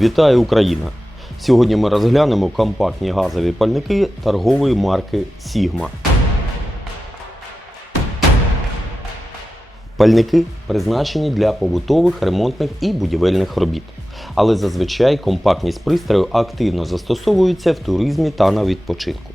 Вітаю Україна! Сьогодні ми розглянемо компактні газові пальники торгової марки Sigma. Пальники призначені для побутових, ремонтних і будівельних робіт. Але зазвичай компактність пристрою активно застосовується в туризмі та на відпочинку.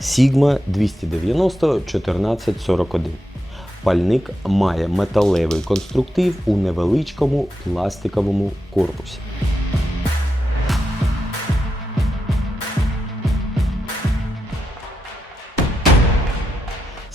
Sigma 290 1441. Пальник має металевий конструктив у невеличкому пластиковому корпусі.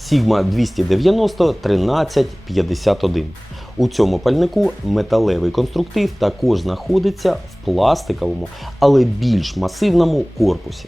Sigma 290 1351. У цьому пальнику металевий конструктив також знаходиться в пластиковому, але більш масивному корпусі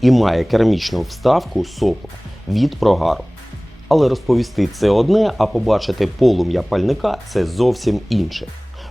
і має керамічну вставку сопло від прогару. Але розповісти це одне, а побачити полум'я пальника це зовсім інше.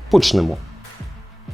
Почнемо.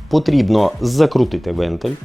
Потрібно закрутити вентиль,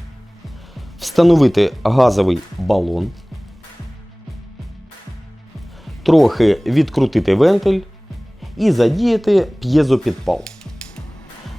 встановити газовий балон, трохи відкрутити вентиль і задіяти п'єзопідпал.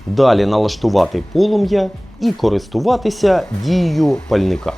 Далі налаштувати полум'я і користуватися дією пальника.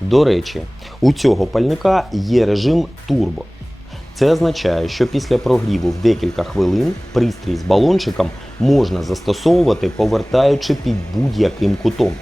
До речі, у цього пальника є режим турбо. Це означає, що після прогріву в декілька хвилин пристрій з балончиком можна застосовувати, повертаючи під будь-яким кутом.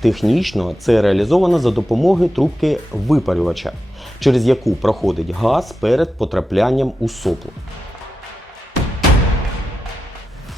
Технічно це реалізовано за допомогою трубки випарювача, через яку проходить газ перед потраплянням у сопло.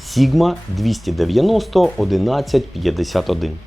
Sigma 290 1151.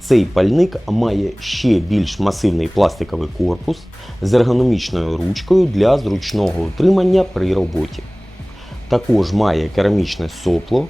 Цей пальник має ще більш масивний пластиковий корпус з ергономічною ручкою для зручного утримання при роботі. Також має керамічне сопло,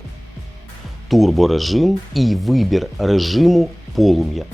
турборежим і вибір режиму полум'я.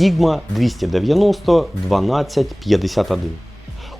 Sigma 290 1251.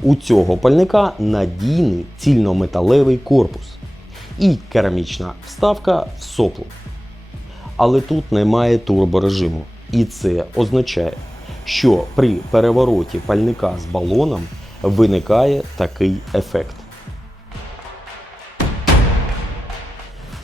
У цього пальника надійний цільнометалевий корпус і керамічна вставка в сопло. Але тут немає турборежиму. І це означає, що при перевороті пальника з балоном виникає такий ефект.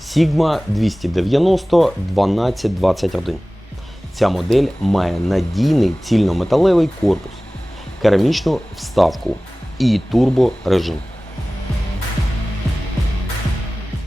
Sigma 290 1221. Ця модель має надійний цільнометалевий корпус, керамічну вставку і турборежим.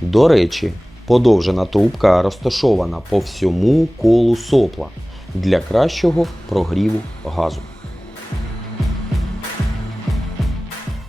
До речі, подовжена трубка розташована по всьому колу сопла для кращого прогріву газу.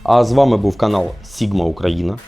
А з вами був канал Sigma Україна.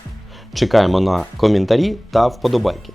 Чекаємо на коментарі та вподобайки.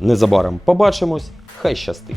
Незабаром побачимось. Хай щастить!